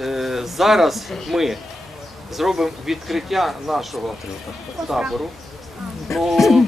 Е, Зараз ми зробимо відкриття нашого табору. Ну,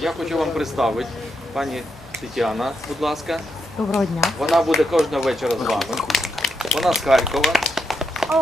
я хочу вам представити пані Тетяна, будь ласка. Доброго дня. Вона буде кожного вечора з вами. Вона з Харкова.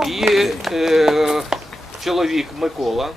І е, чоловік Микола.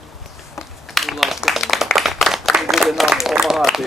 Будь ласка. Він буде нам допомагати.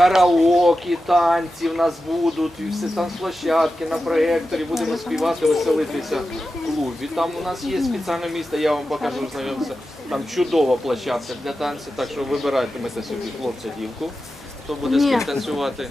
Караоке, танці в нас будуть, і все танцплощадки на проєкторі, будемо співати, веселитися в клубі. Там у нас є спеціальне місце, я вам покажу, знайомся. Там чудова площадка для танців, так що вибирайте вибирайтеся собі хлопця, дівку, хто буде з ким танцювати.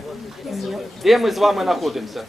Де ми з вами знаходимося?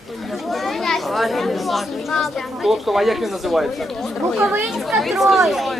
Тобто, а як він називається? Буковинська троє.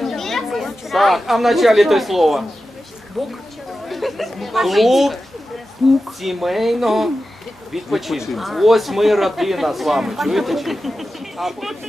Так, а в началі те слово. Клуб сімейного відпочинку. Ось ми родина з вами. Чуєте чи? ні?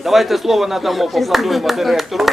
Давайте слово надамо, поплатуємо директору.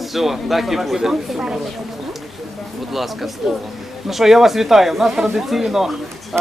Все, так і буде. Будь ласка, слово. Ну що, я вас вітаю. У нас традиційно е,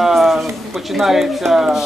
починається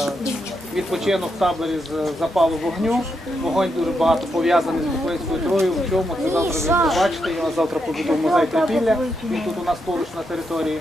відпочинок в таборі з запалу вогню. Вогонь дуже багато пов'язаний з Буковинською троєю. В чому це завтра ви побачите. Я вас завтра поведу в музей Трипілля. Він тут у нас поруч на території.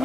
Е,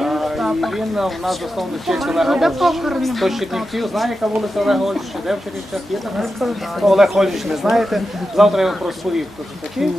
і він у нас засновник честь Олега Ольжича. Хто з Чернівців знає, яка вулиця Олега Ольжича, де в Чернівцях є така? Олег Ольжич не знаєте. Завтра я вам розповів, хто це такий.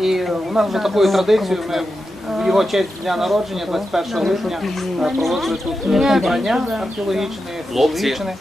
І у нас вже такою традицією ми в його честь дня народження, 21 липня, е, проводили тут е, зібрання археологічне, археологічне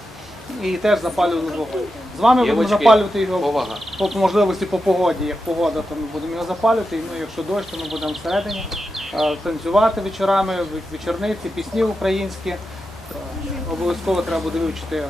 і теж запалювали вогонь. З вами будемо запалювати його Повага. по можливості по погоді. Як погода, то ми будемо його запалювати. Ну, якщо дощ, то ми будемо всередині е, танцювати вечорами, вечорниці, пісні українські. Обов'язково треба буде вивчити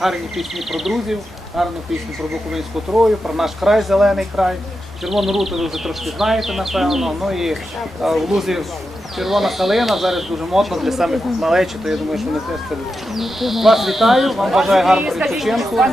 гарні пісні про друзів, гарну пісню про Буковинську трою, про наш край, зелений край. Червону руту ви вже трошки знаєте, напевно. Ну і е, в лузі червона калина зараз дуже модно для самих малечі, то я думаю, що вони теж це люблять. Вас вітаю, вам бажаю гарного відпочинку.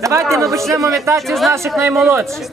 Давайте ми почнемо вітати з наших наймолодших.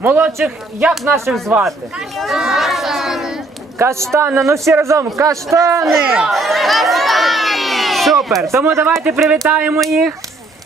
Молодших як наших звати? Каштани. Ну всі разом. Каштани! Супер. Тому давайте привітаємо їх.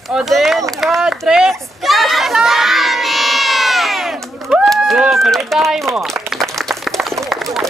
Один, два, три. Супер, вітаємо.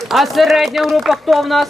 А середня група хто в нас?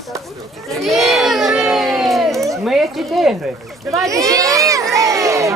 Ми чи тигри?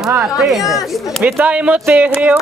Ага, тигри. Вітаємо тигрів.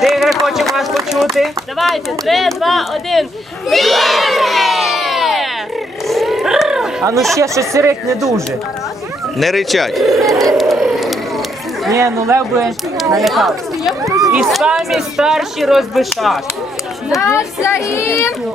Тигри хочемо вас почути. Давайте, три, два, один. А ну ще щось сирить не дуже. Не ричать. Ні, ну лев би налякався. І самі старші розбишак. Наш загін.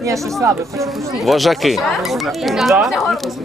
Ні, що слабе, хочу почути. Вожаки.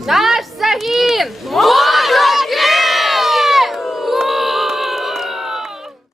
Наш загін. Мужики!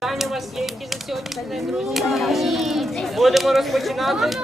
Питання у вас є які за сьогоднішній? Будемо розпочинати?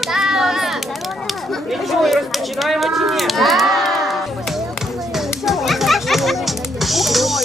Чую, розпочинаємо чи ні?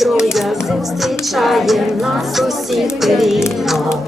Троя зустрічає нас усіх рівно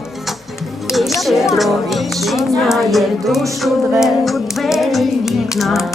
і щедро відчиняє душу двері, двері вікна.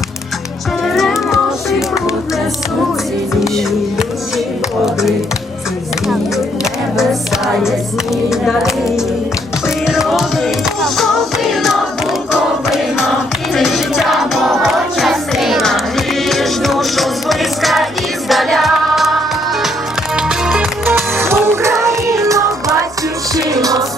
Черемоші пруд несуть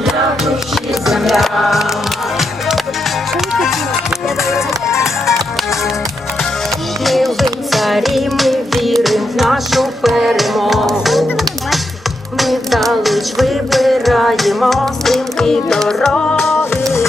для душі земля. Ми ви царі, ми віримо в нашу перемогу. Ми вдалеч вибираємо стрімкі дороги.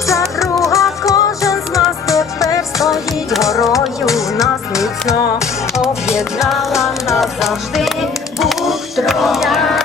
За друга кожен з нас тепер стоїть горою. Нас міцно об'єднала назавжди Бук Троя.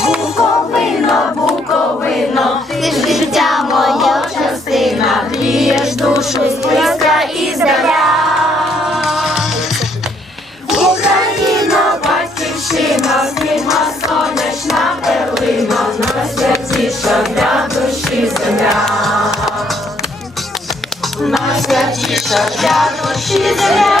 Наша для душі земля.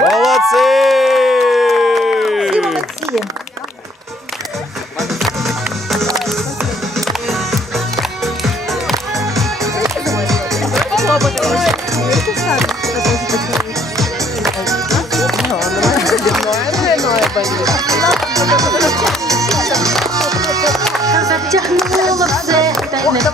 Молодці! Затягнуло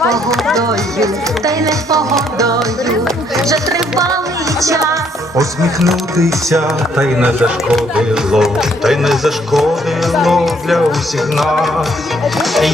погодою, та й не погодою, вже тривалий час. Посміхнутися та й не зашкодило, та й не зашкодило для усіх нас.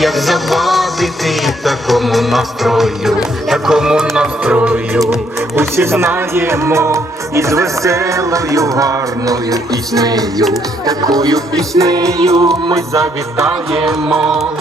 Як завадити такому настрою, такому настрою, усі знаємо, із веселою, гарною піснею, такою піснею ми завітаємо.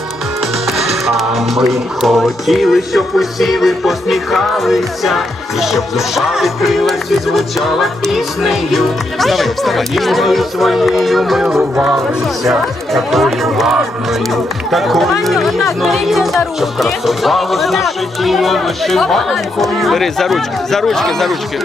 А ми хотіли, щоб усі ви посміхалися, і щоб душа відкрилась і звучала піснею, і щоб країною своєю милувалися, такою гарною, такою різною, щоб красувалось наше тіло вишиванкою. Бери за ручки, за ручки, за ручки.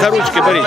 За ручки беріть.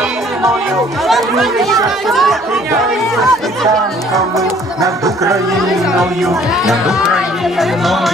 над Україною, над Україною.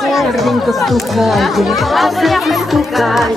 Серденько стукає, серце стукає,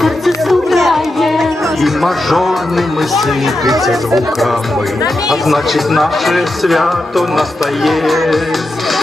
серце стукає. І мажорними сипеться звуками, а значить наше свято настає.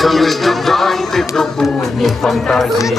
Коли додайте до будні фантазії,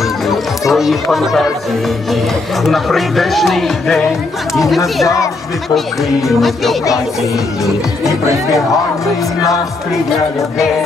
свої фантазії, на прийдешній день і назавжди покинуть оказії, і прибігальний настрій для людей.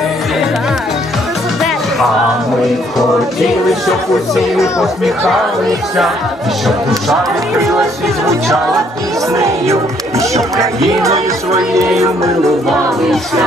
А ми хотіли, щоб усі посміхалися, і щоб душа відкрилась і звучала піснею, і щоб країною своєю милувалися,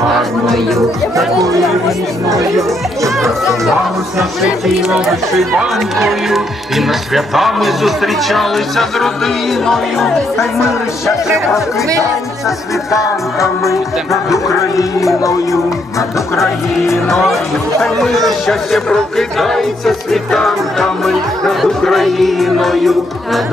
гарною, такою різною, щоб красувалось наше тіло вишиванкою, і на святами зустрічалися з родиною, та й мир і щастя прокидається світанками над Україною, над Україною, та й мир щастя прокидається світанками над Україною, над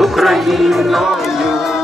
Україною.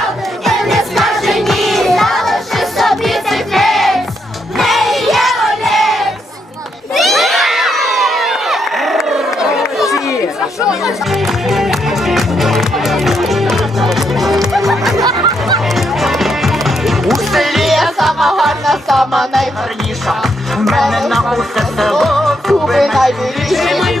Мама найгарніша, в мене на усе село, зуби найбільші.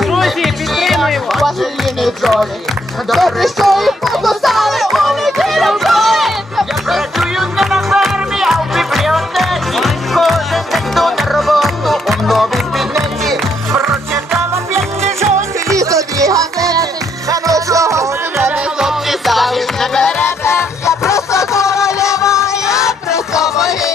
Друзі, підтримуємо! Важеліни джолі, добре, що їх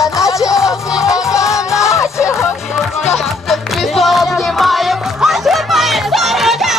я наче осінка, наче осінка, так пісню обнімаю, а тримає сорока.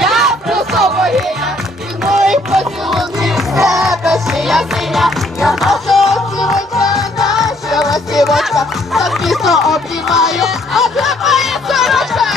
Я просто богиня, від моїх поцілунків тебе шия синя, я наче осінка, наче осінка, так пісню обнімаю, а тримає сорочка.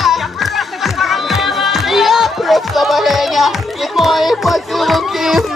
Я просто богиня, від моїх поцілунків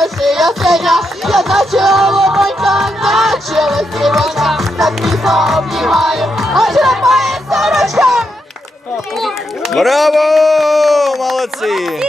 шия синя, я наче головонька, наче листівочка, так пісню обнімаю, а тримає сорочка. Браво! Молодці!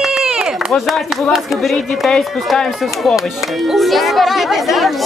Вважайте, будь ласка, беріть дітей, спускаємося в сховище.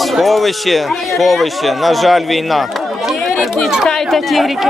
Сховище, сховище, на жаль, війна. Тігрики, чекайте, тігрики.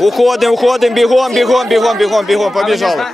Уходимо, уходимо, бігом, бігом, бігом, бігом, бігом, побіжали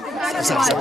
все, все,